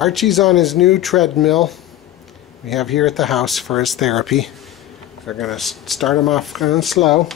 Archie's on his new treadmill we have here at the house for his therapy. We're going to start him off going slow.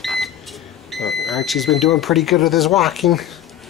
Uh, Archie's been doing pretty good with his walking.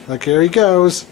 Look, here he goes.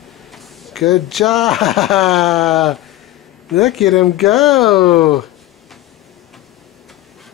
Good job! Look at him go!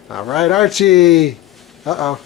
All right, Archie. Uh-oh.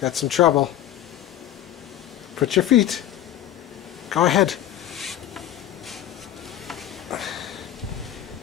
Got some trouble. Put your feet. Go ahead.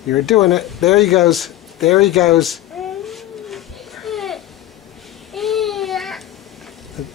You're doing it. There he goes. There he goes.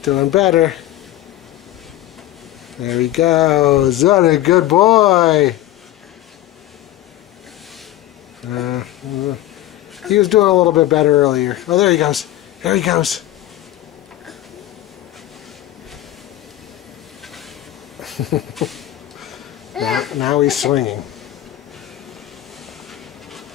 Doing better. There he goes. What a good boy. Uh, he was doing a little bit better earlier. Oh, there he goes. There he goes. now, now he's swinging.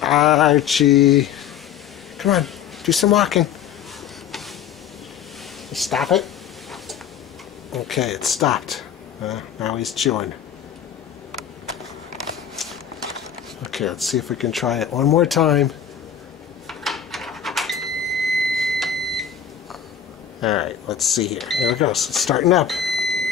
Archie. Come on, do some walking. Stop it. Okay, it stopped. Uh, now he's chewing. Okay, let's see if we can try it one more time. Alright, let's see here. Here it goes. It's starting up.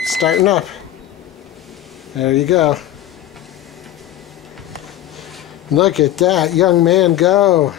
Starting up. There you go. Look at that young man go.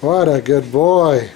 What a good boy.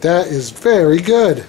That is very good.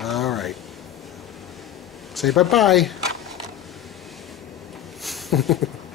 All right. Say bye-bye.